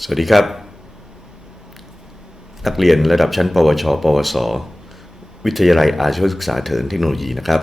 สวัสดีครับ นักเรียนระดับชั้น ปวช ปวส วิทยาลัยอาชีวศึกษาเถินเทคโนโลยีนะครับ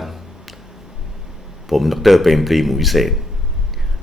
ผมดรเปรมปรีหมูวิเศษ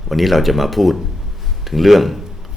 วันนี้เราจะมาพูดถึงเรื่อง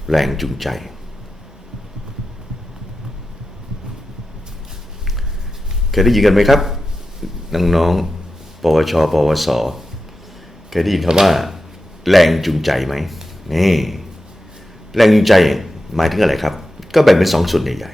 แรงจูงใจ เคยได้ยินกันไหมครับ น้องๆ ปวช ปวส เคยได้ยินคำว่า แรงจูงใจไหมนี่ แรงจูงใจหมายถึงอะไรครับ ก็แบ่งเป็นสองส่วนใหญ่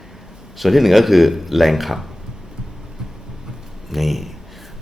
ๆส่วนที่หนึ่งก็คือแรงขับนี่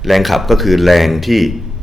แรงขับก็คือแรงที่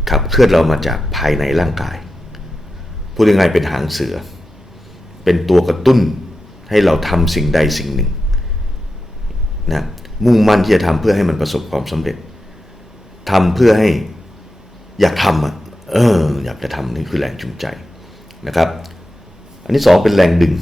ขับเคลื่อนเรามาจากภายในร่างกาย พูดยังไงายๆเป็นหางเสือ เป็นตัวกระตุ้นให้เราทำสิ่งใดสิ่งหนึ่งนะมุ่งมั่นที่จะทำเพื่อให้มันประสบความสำเร็จทำเพื่อให้อยากทำอะเอออยากจะทำนี่คือแรงจูงใจนะครับ อันที่สองเป็นแรงดึง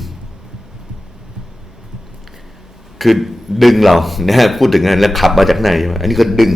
คือดึงเรานะฮะพูดถึงงานแล้วขับมาจากไหนอันนี้ก็ดึง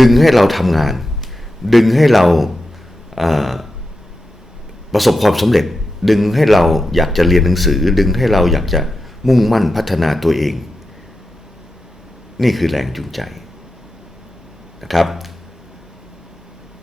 ดึงให้เราทำงาน ดึงให้เราอ่าประสบความสำเร็จ ดึงให้เราอยากจะเรียนหนังสือ ดึงให้เราอยากจะมุ่งมั่นพัฒนาตัวเอง นี่คือแรงจูงใจนะครับ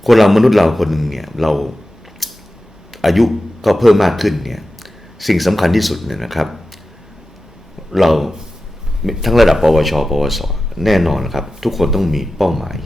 คนเรามนุษย์เราคนหนึ่งเนี่ยเราอายุ ก็เพิ่มมากขึ้นเนี่ยสิ่งสำคัญที่สุดเนี่ยนะครับ เราทั้งระดับปวช ปวส แน่นอนนะครับ ทุกคนต้องมีเป้าหมาย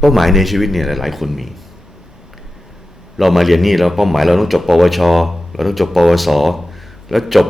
เป้าหมายในชีวิตเนี่ยหลาย ๆ คนมี เรามาเรียนนี่เราเป้าหมายเราต้องจบ ปวช เราต้องจบ ปวส แล้วจบ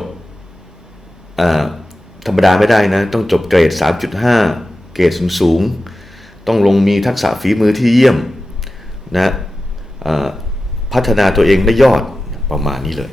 ธรรมดาไม่ได้นะ ต้องจบเกรด 3.5 เกรดสูงๆ ต้องลงมีทักษะฝีมือที่เยี่ยมนะพัฒนาตัวเองได้ยอดประมาณนี้เลย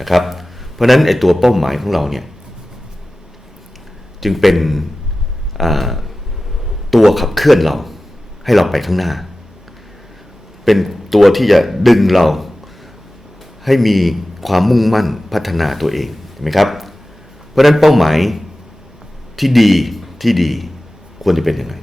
นะครับ เพราะนั้นไอตัวเป้าหมายของเราเนี่ยจึงเป็นตัวขับเคลื่อนเราให้เราไปข้างหน้า เป็นตัวที่จะดึงเราให้มีความมุ่งมั่นพัฒนาตัวเองเห็นไหมครับ เพราะนั้นเป้าหมายที่ดีที่ดีควรจะเป็นยังไง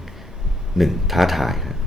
หนึ่งท้าทายครับ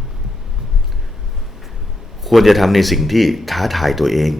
ควรจะทำในสิ่งที่ท้าทายตัวเอง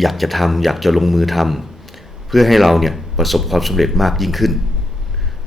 อยากจะทำอยากจะลงมือทำเพื่อให้เราเนี่ยประสบความสำเร็จมากยิ่งขึ้น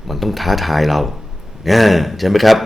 มันต้องท้าทายเราเนี่ยใช่ไหมครับ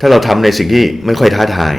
ถ้าเราทำในสิ่งที่ไม่ค่อยท้าทาย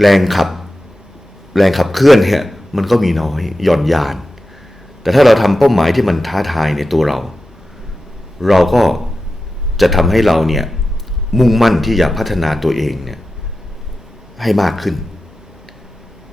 แรงขับแรงขับเคลื่อนเนี่ยมันก็มีน้อยหย่อนยาน แต่ถ้าเราทำเป้าหมายที่มันท้าทายในตัวเรา เราก็จะทำให้เราเนี่ย มุ่งมั่นที่อยากพัฒนาตัวเองเนี่ยให้มากขึ้น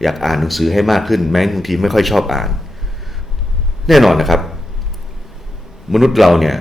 อยากอ่านหนังสือให้มากขึ้น แม้บางทีไม่ค่อยชอบอ่าน แน่นอนนะครับ มนุษย์เราเนี่ย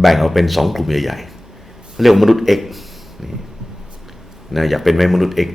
แบ่งออกเป็นสองกลุ่มใหญ่ๆเขาเรียกว่ามนุษย์ X นี่นะอยากเป็นไหมมนุษย์ X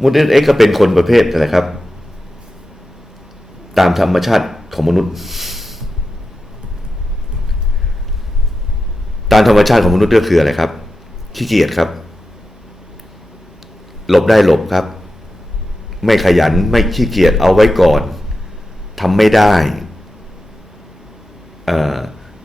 มนุษย์ X ก็เป็นคนประเภทอะไรครับ ตามธรรมชาติของมนุษย์ ตามธรรมชาติของมนุษย์ก็คืออะไรครับ ขี้เกียจครับ หลบได้หลบครับ ไม่ขยันไม่ขี้เกียจเอาไว้ก่อนทำไม่ได้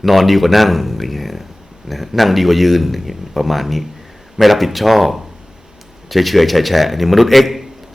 นอนดีกว่านั่งอย่างเงี้ยนะนั่งดีกว่ายืนอย่างเงี้ยประมาณนี้ ไม่รับผิดชอบ เฉยเฉยแฉะแฉะนี่มนุษย์เอ็ก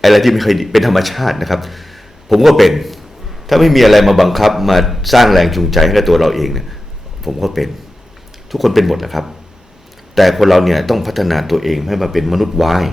อะไรที่ไม่เคยเป็นธรรมชาตินะครับ ผมก็เป็น ถ้าไม่มีอะไรมาบังคับมาสร้างแรงจูงใจให้กับตัวเราเองเนี่ยผมก็เป็น ทุกคนเป็นหมดนะครับ แต่คนเราเนี่ยต้องพัฒนาตัวเองให้มาเป็นมนุษย์วาย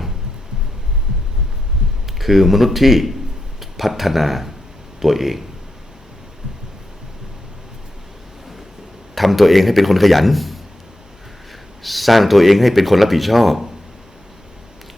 คือมนุษย์ที่พัฒนาตัวเองทำตัวเองให้เป็นคนขยัน สร้างตัวเองให้เป็นคนรับผิดชอบ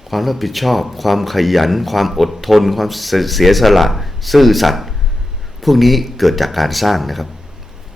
ความรับผิดชอบ ความขยัน ความอดทน ความเสียสละ ซื่อสัตย์พวกนี้เกิดจากการสร้างนะครับ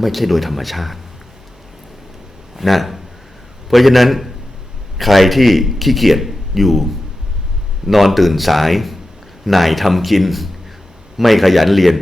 ไม่ใช่โดยธรรมชาติ นะ เพราะฉะนั้นใครที่ขี้เกียจอยู่นอนตื่นสายนายทำกิน ไม่ขยันเรียน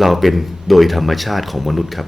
เราเป็นโดยธรรมชาติของมนุษย์ครับ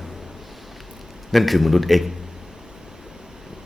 นั่นคือมนุษย์เอก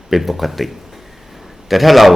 เป็นปกติ แต่ถ้าเรา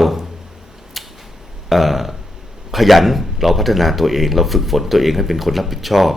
เขยันเราพัฒนาตัวเอง เราฝึกฝนตัวเองให้เป็นคนรับผิดชอบ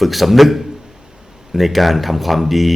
ฝึกสำนึกในการทำความดี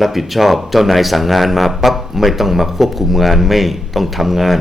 รับผิดชอบเจ้านายสั่งงานมาปั๊บไม่ต้องมาควบคุมงานไม่ต้องทำงาน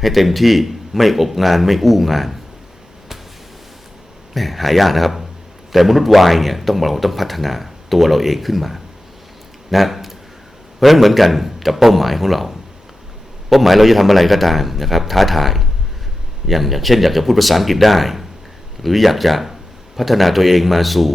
ให้เต็มที่ไม่อบงานไม่อู้งานแหมหายากนะครับ แต่มนุษย์วายเนี่ยต้องเราต้องพัฒนาตัวเราเองขึ้นมานะเพราะฉะนั้นเหมือนกันกับเป้าหมายของเรา เป้าหมายเราจะทำอะไรก็ตามนะครับ ท้าทาย อย่างอย่างเช่น อยากจะพูดภาษาอังกฤษได้ หรืออยากจะพัฒนาตัวเองมาสู่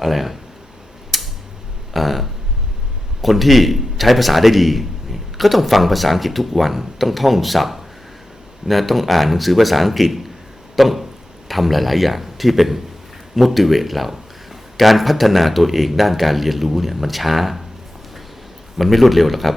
อะไรอะอ่า คนที่ใช้ภาษาได้ดี ก็ต้องฟังภาษาอังกฤษทุกวัน ต้องท่องศัพท์นะต้องอ่านหนังสือภาษาอังกฤษ ต้องทำหลาย ๆ อย่างที่เป็น motivate เรา การพัฒนาตัวเองด้านการเรียนรู้เนี่ยมันช้า มันไม่รวดเร็วหรอกครับ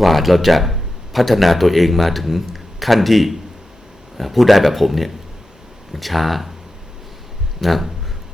กว่าเราจะพัฒนาตัวเองมาถึงขั้นที่พูดได้แบบผมเนี่ยมันช้านะ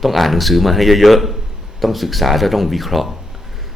ต้องอ่านหนังสือมาให้เยอะ ๆ ต้องศึกษาแล้วต้องวิเคราะห์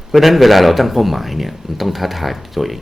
เพราะฉะนั้นเวลาเราตั้งเป้าหมายเนี่ยมันต้องท้าทายตัวเอง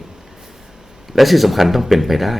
และที่สำคัญต้องเป็นไปได้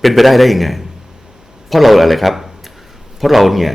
เป็นไปได้ได้ยังไง เพราะเราอะไรครับ เพราะเราเนี่ย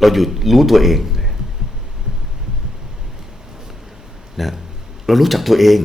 เราหยุดรู้ตัวเองนะเรารู้จักตัวเอง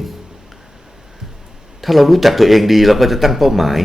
ถ้าเรารู้จักตัวเองดี เราก็จะตั้งเป้าหมาย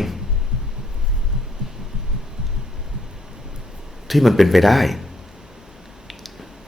ที่มันเป็นไปได้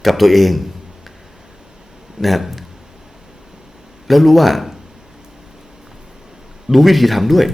กับตัวเองนะครับแล้วรู้ว่า รู้วิธีทำด้วย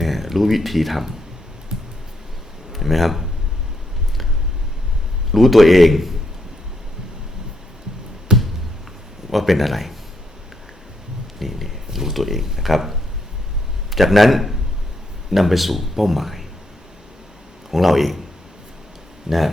นะรู้วิธีทำเห็นไหมครับ รู้ตัวเอง ว่าเป็นอะไร นี่นี่รู้ตัวเองนะครับ จากนั้นนำไปสู่เป้าหมายของเราเอง นะ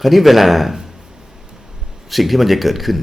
คราวนี้เวลาสิ่งที่มันจะเกิดขึ้น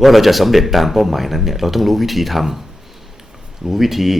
ว่าเราจะสำเร็จตามเป้าหมายนั้นเนี่ยเราต้องรู้วิธีทำรู้วิธี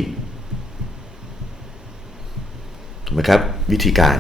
ถูกไหมครับ วิธีการ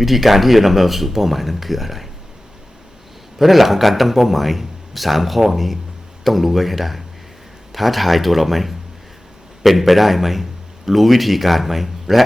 วิธีการที่จะนำเราสู่เป้าหมายนั้นคืออะไร เพราะนั้นหลักของการตั้งเป้าหมายสามข้อนี้ต้องรู้ไว้ให้ได้ ท้าทายตัวเราไหม เป็นไปได้ไหม รู้วิธีการไหม และ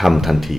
ทำทันที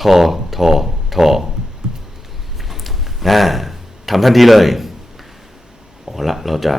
ทอ ทอ ทอนะทำทันทีเลยอ๋อละเราจะ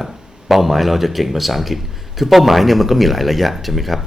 เป้าหมายเราจะเก่งภาษาอังกฤษ คือเป้าหมายเนี่ยมันก็มีหลายระยะใช่ไหมครับ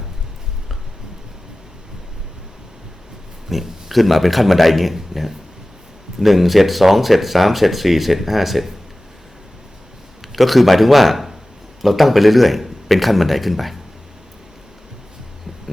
นี่ขึ้นมาเป็นขั้นบันไดอย่างเงี้ยนะหนึ่งเสร็จสองเสร็จสามเสร็จสี่เสร็จห้าเสร็จ ก็คือหมายถึงว่าเราตั้งไปเรื่อยๆ เป็นขั้นบันไดขึ้นไป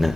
นะ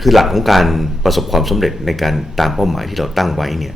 คือหลักของการประสบความสำเร็จในการตามเป้าหมายที่เราตั้งไว้เนี่ย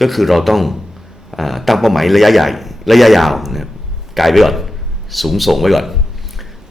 ก็คือเราต้องอตั้งเป้าหมายระยะใหญ่ระยะยาวนะไกลไว้ก่อนสูงส่งไว้ก่อน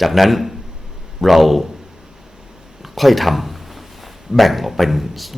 จากนั้นเราค่อยทำแบ่งออกเป็น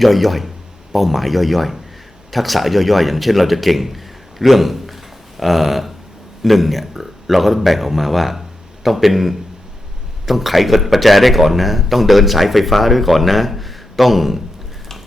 ย่อยๆ เป้าหมายย่อยๆ ทักษะย่อยๆ อย่างเช่นเราจะเก่งเรื่องอ หนึ่งเนี่ย เราก็แบ่งออกมาว่า ต้องเป็นต้องไขกดประแจได้ก่อนนะ ต้องเดินสายไฟฟ้าด้วยก่อนนะ ต้อง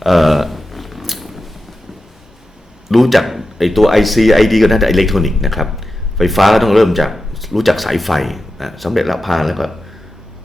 ออรู้จักไอตัว IC ID ก็น่าจะอิเล็กทรอนิกส์นะครับ ไฟฟ้าก็ต้องเริ่มจากรู้จักสายไฟนะสำเร็จแล้วพานแล้วก็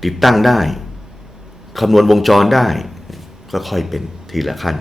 ติดตั้งได้คำนวณวงจรได้ก็ค่อยเป็นทีละขั้น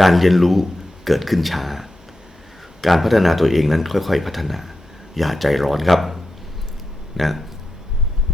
การเรียนรู้เกิดขึ้นช้า การพัฒนาตัวเองนั้นค่อย ๆ พัฒนา อย่าใจร้อนครับนะ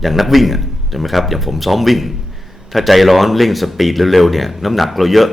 อย่างนักวิ่งอะใช่ไหมครับอย่างผมซ้อมวิ่ง ถ้าใจร้อนเร่งสปีดเร็วๆเนี่ย น้ำหนักเราเยอะ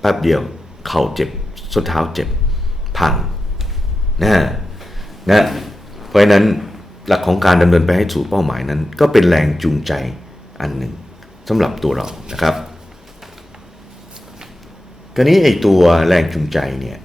แป๊บเดียว เข่าเจ็บส้นเท้าเจ็บพังนะนะเพราะฉะนั้นหลักของการดำเนินไปให้สู่เป้าหมายนั้น ก็เป็นแรงจูงใจอันหนึ่งสำหรับตัวเรานะครับกรนี้ไอ้ตัวแรงจูงใจเนี่ย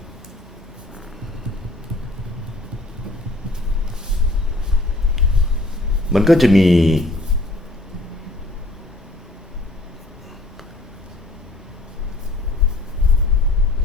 มันก็จะมี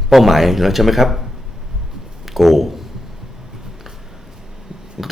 เป้าหมายแล้วใช่ไหมครับ โก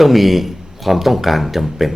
ต้องมีความต้องการจำเป็น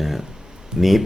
นะนิด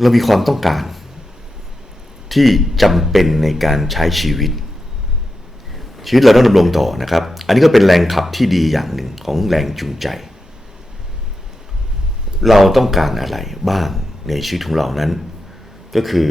เรามีความต้องการ ที่จำเป็นในการใช้ชีวิต ชีวิตเราต้องดำรงต่อนะครับ อันนี้ก็เป็นแรงขับที่ดีอย่างหนึ่งของแรงจูงใจ เราต้องการอะไรบ้างในชีวิตของเรานั้น ก็คือ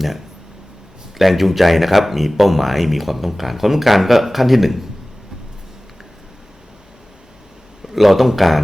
เนี่ยแรงจูงใจนะครับ มีเป้าหมายมีความต้องการ ความต้องการก็ขั้นที่หนึ่งเราต้องการ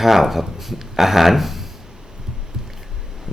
ข้าวครับ อาหาร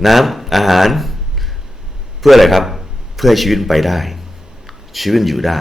น้ำอาหาร เพื่ออะไรครับ เพื่อให้ชีวิตไปได้ ชีวิตอยู่ได้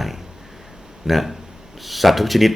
นะสัตว์ทุกชนิด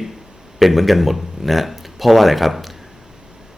เป็นเหมือนกันหมดนะเพราะว่าอะไรครับ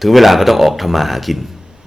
ถึงเวลาก็ต้องออกทำมาหากิน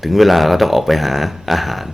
ถึงเวลาก็ต้องออกไปหาอาหาร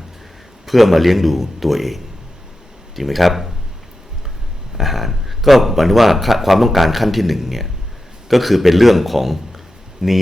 เพื่อมาเลี้ยงดูตัวเอง จริงไหมครับ อาหารก็หมายถึงว่าความต้องการขั้นที่หนึ่งเนี่ยก็คือเป็นเรื่องของนี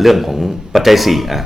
เรื่องของปัจจัยสี่อะ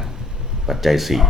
ปัจจัยสี่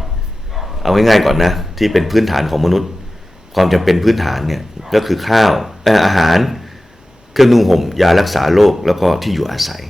เอาง่ายๆก่อนนะ ที่เป็นพื้นฐานของมนุษย์ ความจำเป็นพื้นฐานเนี่ยก็คือข้าวอาหาร เครื่องนุ่งห่มยารักษาโรคแล้วก็ที่อยู่อาศัย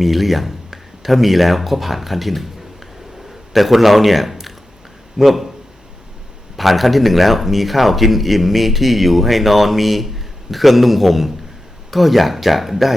มีหรือยังถ้ามีแล้วก็ผ่านขั้นที่หนึ่งแต่คนเราเนี่ยเมื่อผ่านขั้นที่หนึ่งแล้ว มีข้าวกินอิ่มมีที่อยู่ให้นอนมีเครื่องนุ่งห่มก็อยากจะได้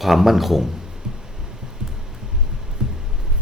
ความมั่นคง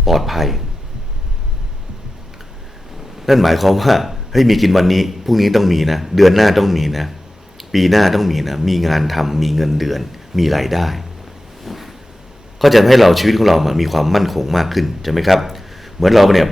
ปลอดภัย นั่นหมายความว่าเฮ้ยมีกินวันนี้พรุ่งนี้ต้องมีนะ เดือนหน้าต้องมีนะ ปีหน้าต้องมีนะ มีงานทำมีเงินเดือน มีรายได้ก็จะให้เราชีวิตของเรามันมีความมั่นคงมากขึ้นใช่ไหมครับ เหมือนเราเนี่ย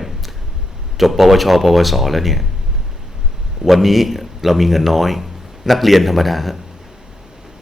จบปวช ปวส แล้วเนี่ย วันนี้เรามีเงินน้อย นักเรียนธรรมดาฮะ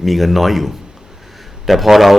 มีเงินน้อยอยู่ แต่พอเรา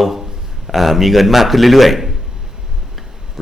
ามีเงินมากขึ้นเรื่อยๆ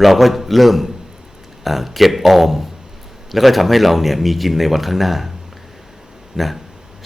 เราก็เริ่มเก็บออม แล้วก็ทำให้เราเนี่ยมีกินในวันข้างหน้านะ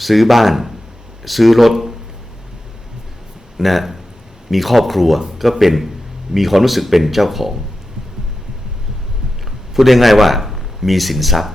ซื้อบ้าน ซื้อรถนะมีครอบครัวก็เป็นมีความรู้สึกเป็นเจ้าของ พูดได้ง่ายว่ามีสินทรัพย์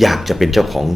อยากจะเป็นเจ้าของ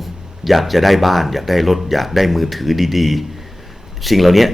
อยากจะได้บ้าน อยากได้รถ อยากได้มือถือดีๆ สิ่งเหล่านี้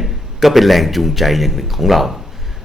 ก็เป็นแรงจูงใจอย่างหนึ่งของเรา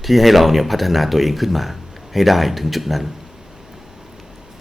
ที่ให้เราเนี่ยพัฒนาตัวเองขึ้นมา ให้ได้ถึงจุดนั้น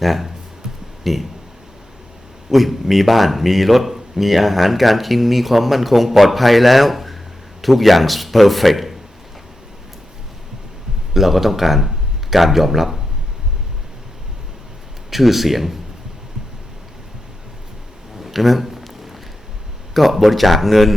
นะนี่ อุ้ยมีบ้าน มีรถ มีอาหารการกิน มีความมั่นคงปลอดภัยแล้ว ทุกอย่างเพอร์เฟกเราก็ต้องการการยอมรับ ชื่อเสียงใช่ไหมก็บริจาคเงิน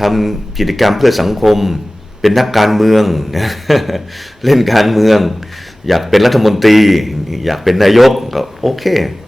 ทำกิจกรรมเพื่อสังคม เป็นนักการเมืองเล่นการเมือง อยากเป็นรัฐมนตรี อยากเป็นนายกก็โอเค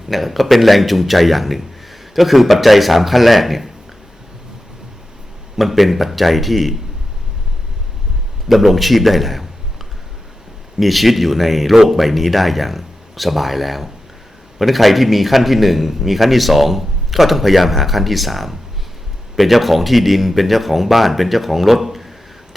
เนี่ยก็เป็นแรงจูงใจอย่างหนึ่ง ก็คือปัจจัยสามขั้นแรกเนี่ย มันเป็นปัจจัยที่ดำรงชีพได้แล้ว มีชีวิตอยู่ในโลกใบนี้ได้อย่างสบายแล้ว เพราะนั้นใครที่มีขั้นที่หนึ่งมีขั้นที่สองก็ต้องพยายามหาขั้นที่สามเป็นเจ้าของที่ดิน เป็นเจ้าของบ้าน เป็นเจ้าของรถ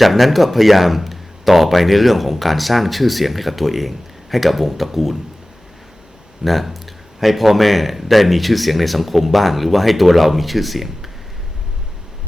จากนั้นก็พยายามต่อไปในเรื่องของการสร้างชื่อเสียงให้กับตัวเอง ให้กับวงตระกูลนะให้พ่อแม่ได้มีชื่อเสียงในสังคมบ้าง หรือว่าให้ตัวเรามีชื่อเสียง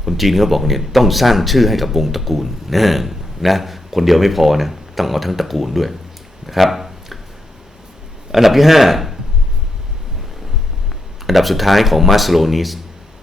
คนจีนเขาบอกเนี่ยต้องสร้างชื่อให้กับวงตระกูลนะนะคนเดียวไม่พอนะต้องเอาทั้งตระกูลด้วยนะครับ อันดับที่ห้าอันดับสุดท้ายของมาสโลนิส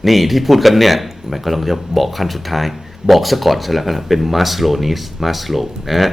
นี่ที่พูดกันเนี่ยมันกำลังจะบอกขั้นสุดท้าย บอกซะก่อนซะแล้วกันเป็นมาสโลนิสมาสโลนะ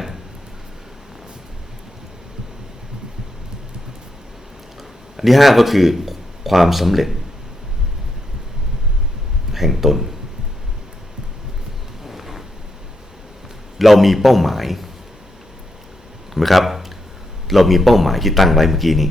อันที่ห้าก็คือความสำเร็จ แห่งตน เรามีเป้าหมายไหมครับ เรามีเป้าหมายที่ตั้งไว้เมื่อกี้นี้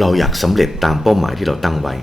เราอยากสำเร็จตามเป้าหมายที่เราตั้งไว้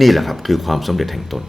นี่แหละครับคือความสำเร็จแห่งตน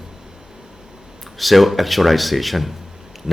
self actualization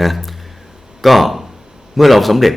นะก็เมื่อเราสำเร็จ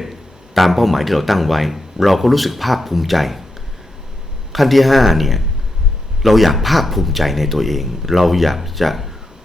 ตามเป้าหมายที่เราตั้งไว้ เราก็รู้สึกภาคภูมิใจ ขั้นที่ห้าเนี่ยเราอยากภาคภูมิใจในตัวเอง เราอยากจะ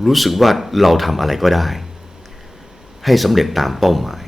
รู้สึกว่าเราทำอะไรก็ได้ ให้สำเร็จตามเป้าหมาย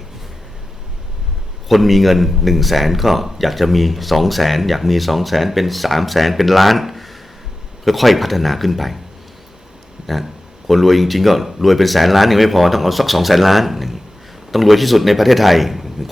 คนมีเงินหนึ่งแสนก็อยากจะมีสองแสนอยากมีสองแสนเป็นสามแสนเป็นล้านค่อยๆพัฒนาขึ้นไปนะ คนรวยจริง ๆ ก็รวยเป็นแสนล้านยังไม่พอต้องเอาสักสองแสนล้าน ต้องรวยที่สุดในประเทศไทย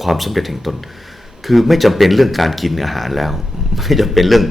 ความสำเร็จแห่งตน คือไม่จำเป็นเรื่องการกินอาหารแล้ว ไม่จำเป็นเรื่อง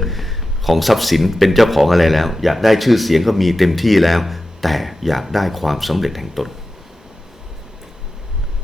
ของทรัพย์สินเป็นเจ้าของอะไรแล้ว อยากได้ชื่อเสียงก็มีเต็มที่แล้ว แต่อยากได้ความสำเร็จแห่งตน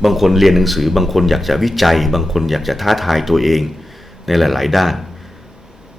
บางคนเรียนหนังสือบางคนอยากจะวิจัย บางคนอยากจะท้าทายตัวเองในหลาย ๆ ด้าน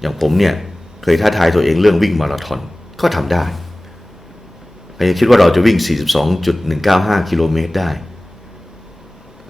อย่างผมเนี่ยเคยท้าทายตัวเองเรื่องวิ่งมาราธอนก็ทำได้ ใครจะคิดว่าเราจะวิ่ง 42.195 กิโลเมตรได้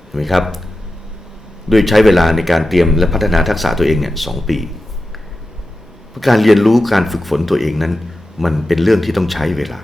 เห็นไหมครับโดยใช้เวลาในการเตรียมและพัฒนาทักษะตัวเองเนี่ยสปีเพราะการเรียนรู้การฝึกฝนตัวเองนั้น มันเป็นเรื่องที่ต้องใช้เวลา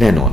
แน่นอน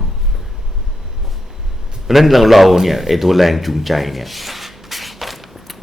เพราะนั้นเราเราเนี่ยไอ้ตัวแรงจูงใจเนี่ย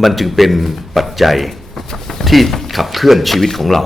มันจึงเป็นปัจจัยที่ขับเคลื่อนชีวิตของเรา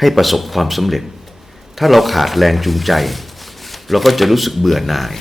ให้ประสบความสำเร็จ ถ้าเราขาดแรงจูงใจ เราก็จะรู้สึกเบื่อหน่าย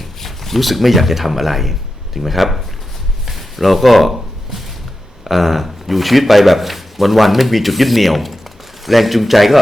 รู้สึกไม่อยากจะทำอะไรถูกไหมครับ เราก็ออยู่ชีวิตไปแบบวันๆไม่มีจุดยึดเหนี่ยว แรงจูงใจก็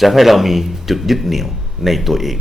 จะให้เรามีจุดยึดเหนี่ยวในตัวเอง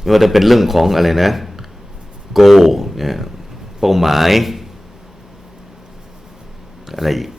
ไม่ว่าจะเป็นเรื่องของอะไรนะ โกเนี่ยเป้าหมาย อะไรอีก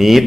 นิด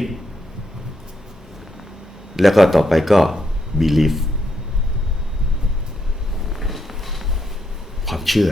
แล้วก็ต่อไปก็ belief ความเชื่อ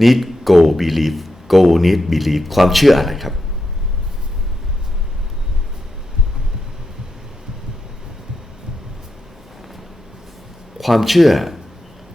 need go believe go need believe ความเชื่ออะไรครับ ความเชื่อ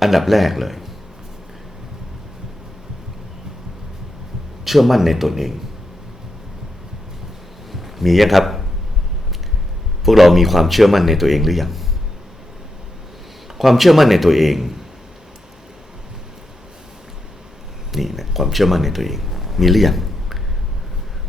อันดับแรกเลย เชื่อมั่นในตนเอง มียังครับ พวกเรามีความเชื่อมั่นในตัวเองหรือยัง ความเชื่อมั่นในตัวเอง นี่นะความเชื่อมั่นในตัวเอง มีหรือยัง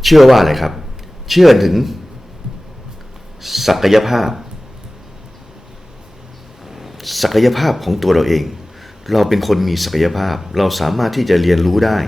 เชื่อว่าอะไรครับ เชื่อถึง ศักยภาพ ศักยภาพของตัวเราเอง เราเป็นคนมีศักยภาพ เราสามารถที่จะเรียนรู้ได้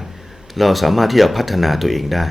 เราสามารถที่จะพัฒนาตัวเองได้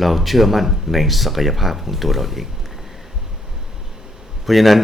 เราเชื่อมั่นในศักยภาพของตัวเราเอง ราะฉะนั้น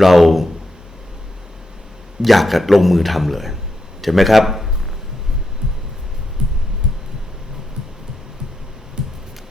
เราอยากจะลงมือทำเลยใช่ไหมครับ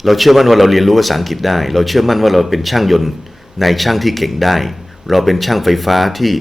เราเชื่อมั่นว่าเราเรียนรู้ภาษาอังกฤษได้ เราเชื่อมั่นว่าเราเป็นช่างยนต์ในช่างที่เก่งได้ เราเป็นช่างไฟฟ้าที่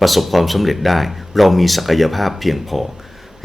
ประสบความสำเร็จได้ เรามีศักยภาพเพียงพอ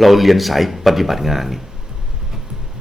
เราเรียนสายปฏิบัติงานนี่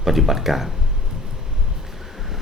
ปฏิบัติการ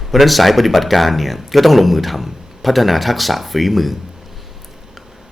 เพราะฉะนั้นสายปฏิบัติการเนี่ยก็ต้องลงมือทำ พัฒนาทักษะฝีมือ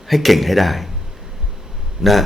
ให้เก่งให้ได้นะ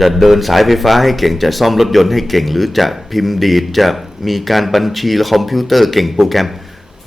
จะเดินสายไฟฟ้าให้เก่งจะซ่อมรถยนต์ให้เก่ง หรือจะพิมพ์ดีดจะมีการบัญชีและคอมพิวเตอร์เก่งโปรแกรม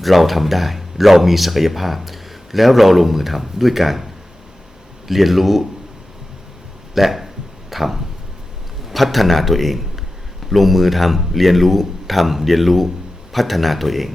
เราทำได้ เรามีศักยภาพ แล้วเราลงมือทำด้วยการเรียนรู้ และทำพัฒนาตัวเอง ลงมือทำเรียนรู้ทำเรียนรู้พัฒนาตัวเอง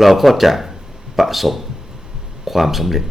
เราก็จะ ประสบความสำเร็จ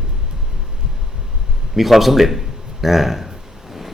มีความสำเร็จนะ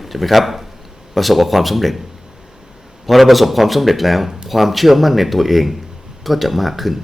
ใช่ไหมครับ ประสบกับความสำเร็จพอเราประสบความสำเร็จแล้ว ความเชื่อมั่นในตัวเองก็จะมากขึ้น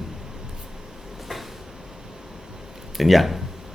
เห็นอย่าง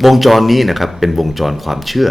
วงจรนี้นะครับเป็นวงจรความเชื่อ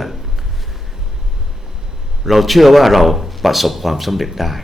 เราเชื่อว่าเราประสบความสำเร็จได้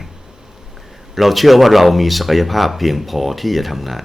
เราเชื่อว่าเรามีศักยภาพเพียงพอที่จะทำงาน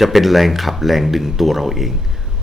จะเป็นแรงขับแรงดึงตัวเราเอง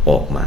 ออกมา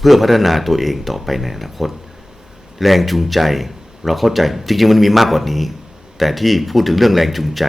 เพื่อพัฒนาตัวเองต่อไปในอนาคต แรงจูงใจเราเข้าใจจริงๆมันมีมากกว่านี้ แต่ที่พูดถึงเรื่องแรงจูงใจ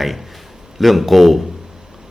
เรื่องโก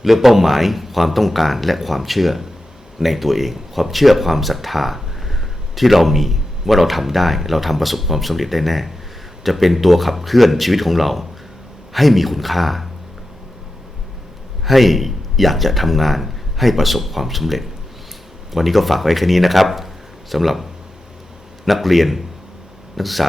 เรื่องเป้าหมายความต้องการและความเชื่อในตัวเอง ความเชื่อความศรัทธาที่เรามีว่าเราทำได้เราทำประสบความสำเร็จได้แน่ จะเป็นตัวขับเคลื่อนชีวิตของเรา ให้มีคุณค่า ให้ อยากจะทำงานให้ประสบความสำเร็จ วันนี้ก็ฝากไว้แค่นี้นะครับสำหรับนักเรียนนักศึกษา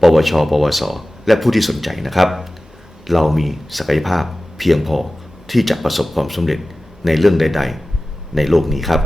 ปวช ปวส และผู้ที่สนใจนะครับ เรามีศักยภาพเพียงพอที่จะประสบความสำเร็จในเรื่องใด ๆ ในโลกนี้ครับ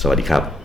สวัสดีครับ